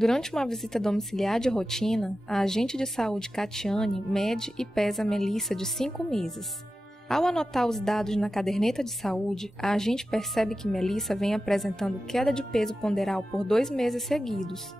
Durante uma visita domiciliar de rotina, a agente de saúde Catiane mede e pesa Melissa de 5 meses. Ao anotar os dados na caderneta de saúde, a agente percebe que Melissa vem apresentando queda de peso ponderal por dois meses seguidos.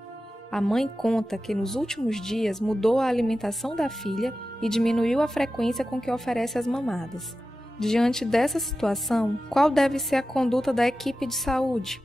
A mãe conta que nos últimos dias mudou a alimentação da filha e diminuiu a frequência com que oferece as mamadas. Diante dessa situação, qual deve ser a conduta da equipe de saúde?